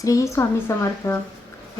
श्री स्वामी समर्थ.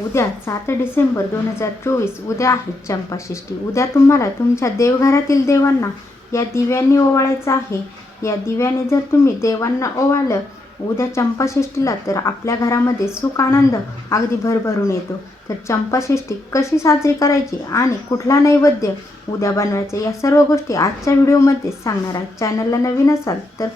उद्या सात डिसेंबर दोन हजार चोवीस उद्या आहे चंपाषष्ठी उद्या तुम्हाला तुमच्या देवघरातील देवांना या दिव्यांनी ओवाळायचं आहे. या दिव्याने जर तुम्ही देवांना ओवाळलं उद्या चंपाषष्ठीला तर आपल्या घरामध्ये सुख आनंद अगदी भरभरून येतो. तर चंपाषष्ठी कशी साजरी करायची आणि कुठला नैवेद्य उद्या बनवायचं या सर्व गोष्टी आजच्या व्हिडिओमध्ये सांगणार आहे. चॅनलला नवीन असाल तर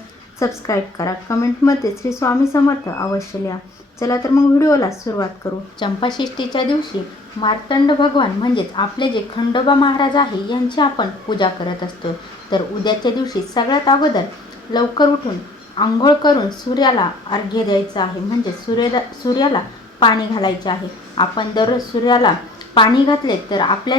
सबस्क्राईब करा. कमेंटमध्ये श्री स्वामी समर्थ अवश्य लिहा. चला तर मग व्हिडिओला सुरुवात करू. चंपाषष्ठीच्या दिवशी मार्तंड भगवान म्हणजेच आपले जे खंडोबा महाराज आहे यांची आपण पूजा करत असतो. तर उद्याच्या दिवशी सगळ्यात अगोदर लवकर उठून आंघोळ करून सूर्याला अर्घ्य द्यायचं आहे. म्हणजे सूर्याला सूर्याला पाणी घालायचे आहे. आपण दररोज सूर्याला पाणी घातले तर आपल्या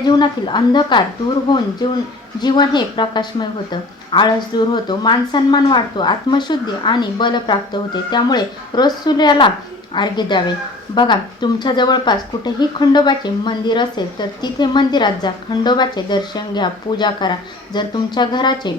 जीवनातील अंधकार दूर होऊन जीवन जीवन हे प्रकाशमय होतं. आळस दूर होतो मानसन्मान वाढतो आत्मशुद्धी आणि बल प्राप्त होते. त्यामुळे रोज सूर्याला अर्घ्य द्यावे. बघा तुमच्या जवळपास कुठेही खंडोबाचे मंदिर असेल तर तिथे मंदिरात जा. खंडोबाचे दर्शन घ्या पूजा करा. जर तुमच्या घराचे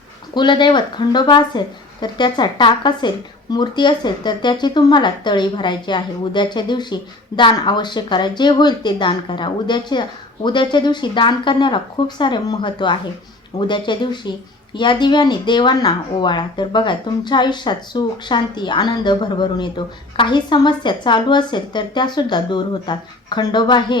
कुलदैवत खंडोबा असेल तर त्याचा टाक असेल मूर्ती असेल तर त्याची तुम्हाला तळी भरायची आहे. उद्याच्या दिवशी दान अवश्य करा. जे होईल ते दान करा. उद्याच्या उद्याच्या दिवशी दान करण्याला खूप सारे महत्त्व आहे. उद्याच्या दिवशी या दिव्याने देवांना ओवाळा. तर बघा तुमच्या आयुष्यात सुख शांती आनंद भरभरून येतो. काही समस्या चालू असेल तर त्यासुद्धा दूर होतात. खंडोबा हे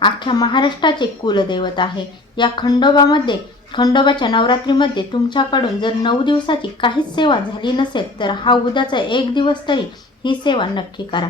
अख्ख्या महाराष्ट्राचे कुलदैवत आहे. या खंडोबामध्ये खंडोबाच्या नवरात्रीमध्ये तुमच्याकडून जर नऊ दिवसाची काहीच सेवा झाली नसेल तर हा उद्याचा एक दिवस तरी ही सेवा नक्की करा.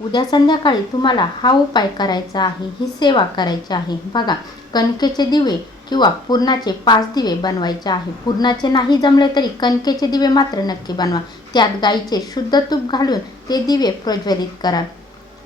उद्या संध्याकाळी तुम्हाला हा उपाय करायचा आहे ही सेवा करायची आहे. बघा कणकेचे दिवे किंवा पुरणाचे पाच दिवे बनवायचे आहे. पुरणाचे नाही जमले तरी कणकेचे दिवे मात्र नक्की बनवा. त्यात गाईचे शुद्ध तूप घालून ते दिवे प्रज्वलित करा.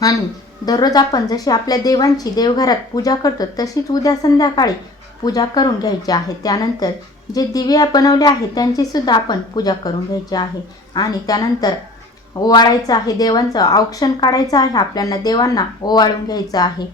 आणि दररोज आपण जशी आपल्या देवांची देवघरात पूजा करतो तशीच उद्या संध्याकाळी पूजा करून घ्यायची आहे. त्यानंतर जे दिवे बनवले आहेत त्यांचीसुद्धा आपण पूजा करून घ्यायची आहे. आणि त्यानंतर ओवाळायचं आहे देवांचं औक्षण काढायचं आहे आपल्याला देवांना ओवाळून घ्यायचं आहे.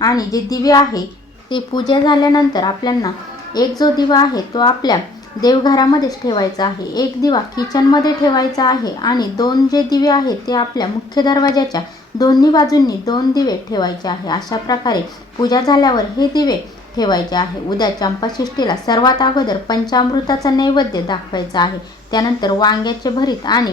आणि जे दिवे आहे ती पूजा झाल्यानंतर आपल्यांना एक जो दिवा आहे तो आपल्या देवघरामध्येच ठेवायचा आहे. एक दिवा किचनमध्ये ठेवायचा आहे आणि दोन जे दिवे आहेत ते आपल्या मुख्य दरवाजाच्या दोन्ही बाजूंनी दोन दिवे ठेवायचे आहे. अशा प्रकारे पूजा झाल्यावर हे दिवे ठेवायचे आहे. उद्या चंपाषष्ठीला सर्वात अगोदर पंचामृताचा नैवेद्य दाखवायचा आहे. त्यानंतर वांग्याचे भरीत आणि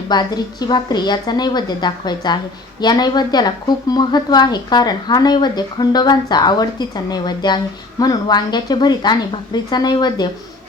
बाजरीची भाकरी याचा नैवेद्य दाखवायचा आहे. या नैवेद्याला खूप महत्त्व आहे कारण हा नैवेद्य खंडोबांचा आवडतीचा नैवेद्य आहे. म्हणून वांग्याचे भरीत आणि भाकरीचा नैवेद्य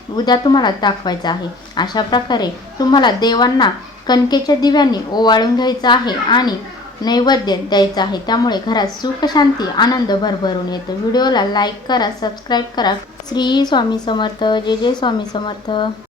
उद्या तुम्हाला दाखवायचा आहे. अशा प्रकारे तुम्हाला देवांना कणकेच्या दिव्यांनी ओवाळून घ्यायचं आहे आणि नैवेद्य द्यायचं आहे. त्यामुळे घरात सुख शांती आनंद भरभरून येतो. व्हिडिओला लाईक करा सबस्क्राईब करा. श्री स्वामी समर्थ. जय जय स्वामी समर्थ.